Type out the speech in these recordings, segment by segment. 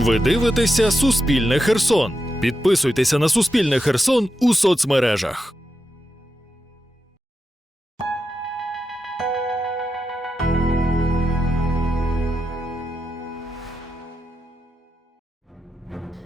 Ви дивитеся Суспільне Херсон. Підписуйтеся на Суспільне Херсон у соцмережах.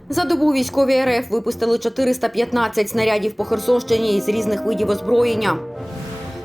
За добу військові РФ випустили 415 снарядів по Херсонщині із різних видів озброєння.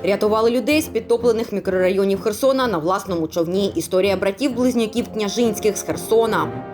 Рятували людей з підтоплених мікрорайонів Херсона на власному човні. Історія братів-близнюків княжинських з Херсона.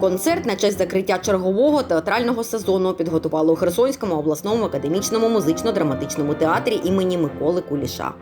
Концерт на честь закриття чергового театрального сезону підготували у Херсонському обласному академічному музично-драматичному театрі імені Миколи Куліша.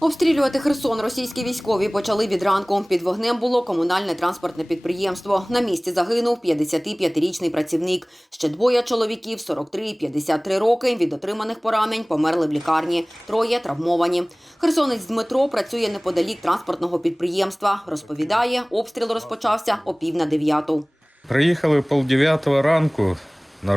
Обстрілювати Херсон російські військові почали від ранку. Під вогнем було комунальне транспортне підприємство. На місці загинув 55-річний працівник. Ще двоє чоловіків 43 і 53 роки від отриманих поранень померли в лікарні. Троє травмовані. Херсонець Дмитро працює неподалік транспортного підприємства. Розповідає, обстріл розпочався о пів на дев'яту. Приїхали полдев'ятого ранку на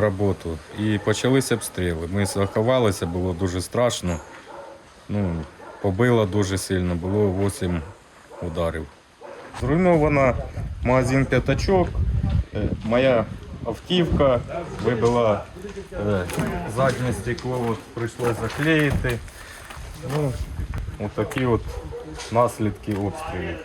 роботу і почалися обстріли. Ми заховалися, було дуже страшно. Ну, побило дуже сильно, було 8 ударів. Зруйнована магазин п'ятачок, е, моя автівка вибила е, заднє стекло, от прийшлося заклеїти. Ну, от такі от наслідки обстрілів.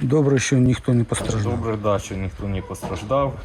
Добре, що ніхто не постраждав. Добре, да, що ніхто не постраждав.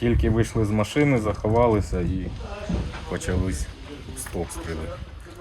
Тільки вийшли з машини, заховалися і почались обстріли.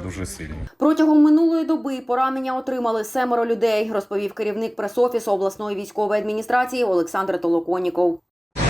Дуже сильні. Протягом минулої доби поранення отримали семеро людей, розповів керівник пресофісу обласної військової адміністрації Олександр Толоконіков.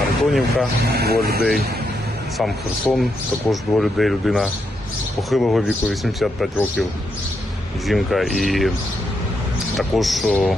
Антонівка, двоє людей. Сам Херсон, також двоє людей. Людина похилого віку, 85 років. Жінка і також е,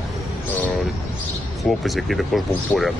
хлопець, який також був поряд.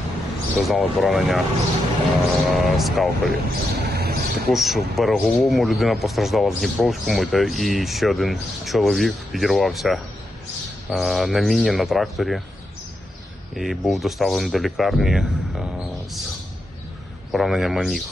Зазнали поранення е, скалкові. Також в береговому людина постраждала в Дніпровському і ще один чоловік підірвався е, на міні на тракторі і був доставлений до лікарні е, з пораненнями ніг.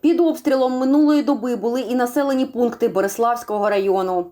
Під обстрілом минулої доби були і населені пункти Береславського району.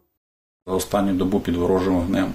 За останню добу під ворожим вогнем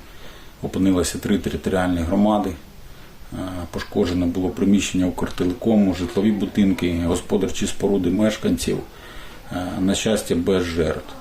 опинилися три територіальні громади. Е, Пошкоджено було приміщення Укртелекому, житлові будинки, господарчі споруди мешканців. Е, На щастя, без жертв.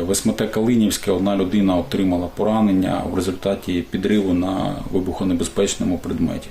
Весмете Калинівське одна людина отримала поранення в результаті підриву на вибухонебезпечному предметі.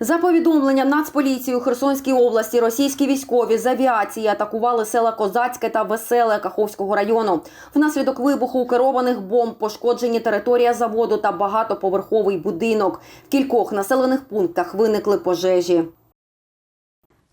За повідомленням Нацполіції у Херсонській області, російські військові з авіації атакували села Козацьке та Веселе Каховського району. Внаслідок вибуху керованих бомб пошкоджені територія заводу та багатоповерховий будинок. В кількох населених пунктах виникли пожежі.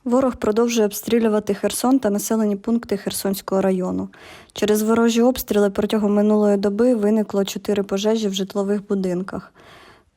Ворог продовжує обстрілювати Херсон та населені пункти Херсонського району. Через ворожі обстріли протягом минулої доби виникло чотири пожежі в житлових будинках,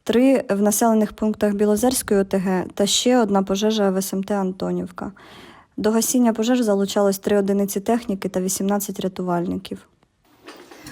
три в населених пунктах Білозерської ОТГ та ще одна пожежа в СМТ Антонівка. До гасіння пожеж залучалось три одиниці техніки та 18 рятувальників.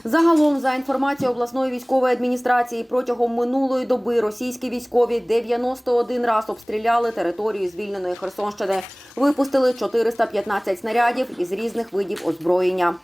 Загалом, за інформацією обласної військової адміністрації, протягом минулої доби російські військові 91 раз обстріляли територію звільненої Херсонщини. Випустили 415 снарядів із різних видів озброєння.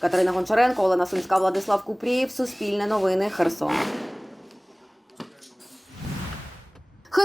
Катерина Гончаренко, Олена Сумська, Владислав Купрієв, Суспільне новини, Херсон.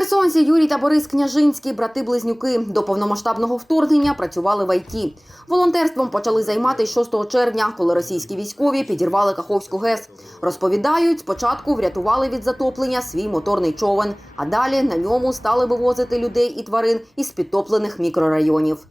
Херсонці Юрій та Борис Княжинські, брати-близнюки, до повномасштабного вторгнення працювали в ІТ. Волонтерством почали займатися 6 червня, коли російські військові підірвали Каховську ГЕС. Розповідають, спочатку врятували від затоплення свій моторний човен, а далі на ньому стали вивозити людей і тварин із підтоплених мікрорайонів.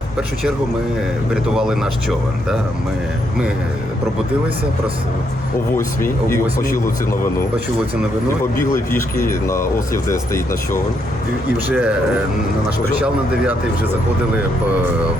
В першу чергу ми врятували наш човен. Да? Ми, ми пробудилися прос... О восьмій О і почули цю новину. почули цю І побігли пішки на острів, де стоїть наш човен. і, і вже е, на наш причал на 9 вже заходили по,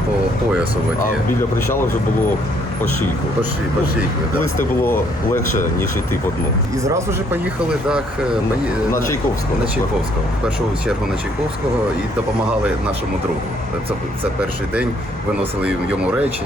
по поясу воді. А біля причалу вже було по шийку. По, ши, по шийку, да. Плисти було легше, ніж йти по дну. І зразу ж поїхали так, е, ми, е, На Чайковського. На Чайковського. В першу чергу на Чайковського і допомагали нашому другу. Це, це перший день, виносили йому речі,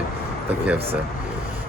таке все.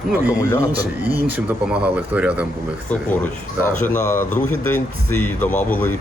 Ну, і, Акумулятор. інші, і іншим допомагали, хто рядом були. Хто поруч. Да. А вже на другий день ці дома були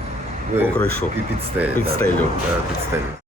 по кришу. Під, під стелю. Під стелю. Да, під стелю.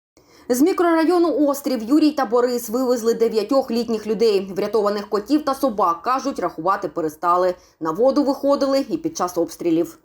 З мікрорайону Острів Юрій та Борис вивезли дев'ятьох літніх людей. Врятованих котів та собак, кажуть, рахувати перестали. На воду виходили і під час обстрілів.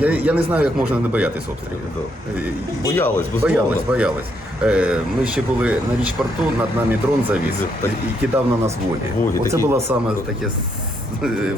Я, я не знаю, як можна не боятись обстрілів. Боялись. Боялись, боялись. Ми ще були на річпорту, над нами дрон завіз і кидав на нас воді. Воді Оце такі. було саме таке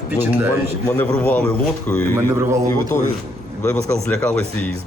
впечатляюче. маневрували лодкою. Маневрували і лодкою. Я би сказав, злякалися і з,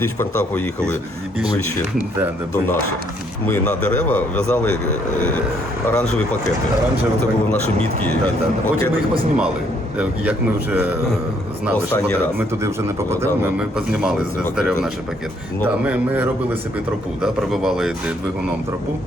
Лічпорта поїхали ближче до наших. Ми на дерева в'язали е, оранжеві пакети. Оранжеві Це були наші мітки. Потім ми їх познімали. Е, Як ми вже е, знали, що ми туди вже не попадемо, ми, познімали з дерев наші пакети. Ну. Ми робили собі тропу, пробивали двигуном тропу.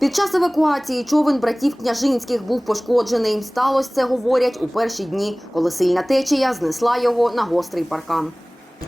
Під час евакуації човен братів княжинських був пошкоджений. Сталося це, говорять, у перші дні, коли сильна течія знесла його на гострий паркан.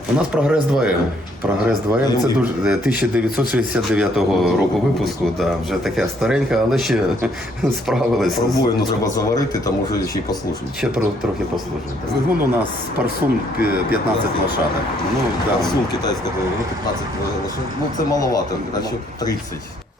У нас прогрес 2М. Прогрес 2М це дуже е, 1969 року випуску. Да, вже таке старенька, але ще справилися. Пробоїну треба заварити, та може ще й послушати. Ще про- трохи послужити. Двигун у нас парсун пі- 15 лошадок. Ну, да. Сум китайська, ну 15 лише. Ну це маловато, краще 30.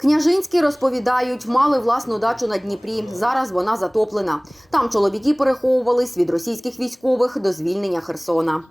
Княжинські розповідають, мали власну дачу на Дніпрі. Зараз вона затоплена. Там чоловіки переховувались від російських військових до звільнення Херсона.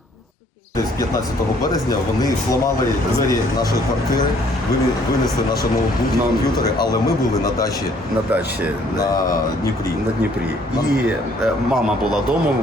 З 15 березня вони зламали двері нашої квартири, винесли наші ноутбуки, комп'ютери, але ми були на дачі на дачі на Дніпрі. на Дніпрі. І е, мама була вдома,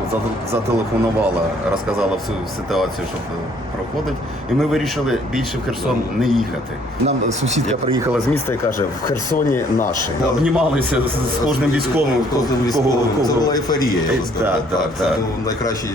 зателефонувала, розказала всю ситуацію, що е, проходить. І ми вирішили більше в Херсон не їхати. Нам сусідка приїхала з міста і каже, в Херсоні наші. Обнімалися з, з кожним військовим. Кожним військовим. Це була ейфорія, я би сказав. Так, так, Це був найкращий,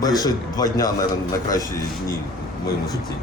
перші два дня, мабуть, найкращі дні в моєму житті.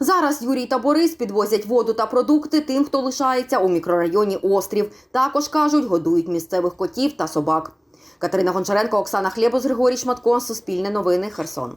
Зараз Юрій та Борис підвозять воду та продукти тим, хто лишається у мікрорайоні Острів. Також кажуть, годують місцевих котів та собак. Катерина Гончаренко, Оксана Хлєбус, Григорій Шматко, Суспільне новини, Херсон.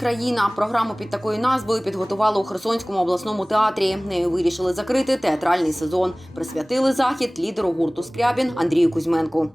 Країна. Програму під такою назвою підготували у Херсонському обласному театрі. Нею вирішили закрити театральний сезон. Присвятили захід лідеру гурту Скрябін Андрію Кузьменку.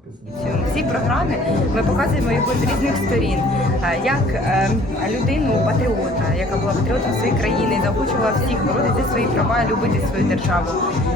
В цій програмі ми показуємо його з різних сторін, Е, як е, людину патріота, яка була патріотом своєї країни, заохочувала всіх боротися свої права, любити свою державу,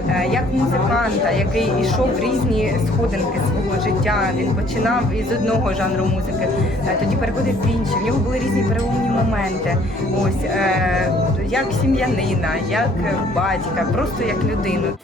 Е, як музиканта, який йшов в різні сходинки життя. Він починав із одного жанру музики, е, тоді переходив в інший. В нього були різні переломні моменти. Ось е, як сім'янина, як батька, просто як людину.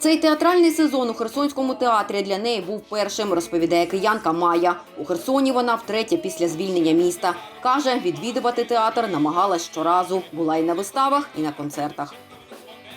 Цей театральний сезон у Херсонському театрі для неї був першим, розповідає киянка Майя. У Херсоні вона втретє після звільнення міста. Каже, відвідувати театр намагалась щоразу. Була і на виставах, і на концертах.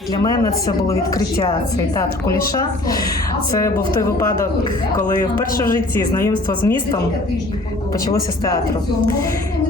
Для мене це було відкриття цей театр Куліша. Це був той випадок, коли вперше в житті знайомство з містом почалося з театру.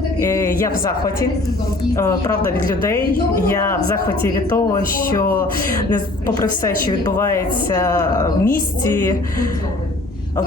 Е, Я в захваті, е, правда, від людей. Я в захваті від того, що не попри все, що відбувається в місті.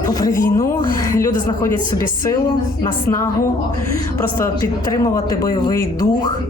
Попри війну, люди знаходять собі силу, наснагу, просто підтримувати бойовий дух.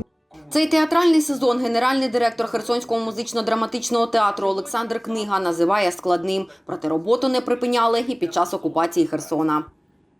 Цей театральний сезон генеральний директор Херсонського музично-драматичного театру Олександр Книга називає складним. Проте роботу не припиняли і під час окупації Херсона.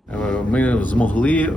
Е, Ми змогли е,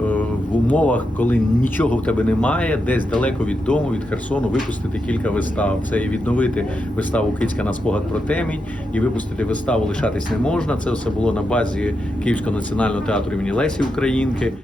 в умовах, коли нічого в тебе немає, десь далеко від дому, від Херсону, випустити кілька вистав. Це і відновити виставу Кицька на спогад про темінь, і випустити виставу Лишатись не можна. Це все було на базі Київського національного театру імені Лесі Українки.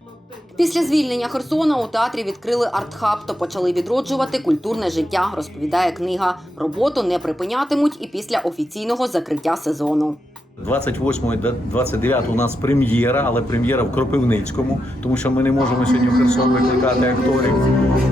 Після звільнення Херсона у театрі відкрили артхаб, то почали відроджувати культурне життя, розповідає книга. Роботу не припинятимуть і після офіційного закриття сезону. 28 і 29 у нас прем'єра, але прем'єра в Кропивницькому, тому що ми не можемо сьогодні в Херсон викликати акторів.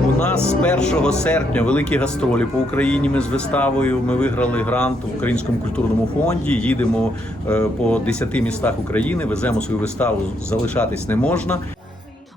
У нас з 1 серпня великі гастролі по Україні. Ми з виставою. Ми виграли грант в Українському культурному фонді. Їдемо е, по 10 містах України, веземо свою виставу. Залишатись не можна.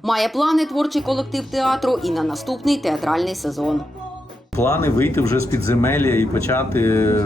Має плани творчий колектив театру і на наступний театральний сезон. Плани вийти вже з підземелля і почати е,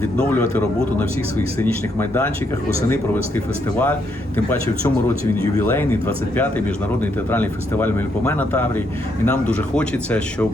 відновлювати роботу на всіх своїх сценічних майданчиках, восени провести фестиваль. Тим паче в цьому році він ювілейний, 25-й міжнародний театральний фестиваль Мельпоме на Таврії. І нам дуже хочеться, щоб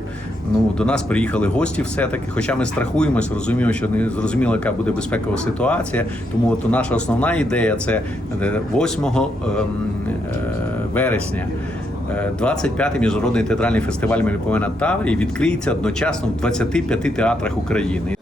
ну до нас приїхали гості, все таки. Хоча ми страхуємось, розуміємо, що не зрозуміло, яка буде безпекова ситуація. Тому от наша основна ідея це е, 8 ем, е, вересня. е, 25-й міжнародний театральний фестиваль Мельповина Таврії відкриється одночасно в 25 театрах України.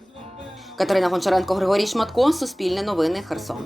Катерина Гончаренко, Григорій Шматко, Суспільне новини, Херсон.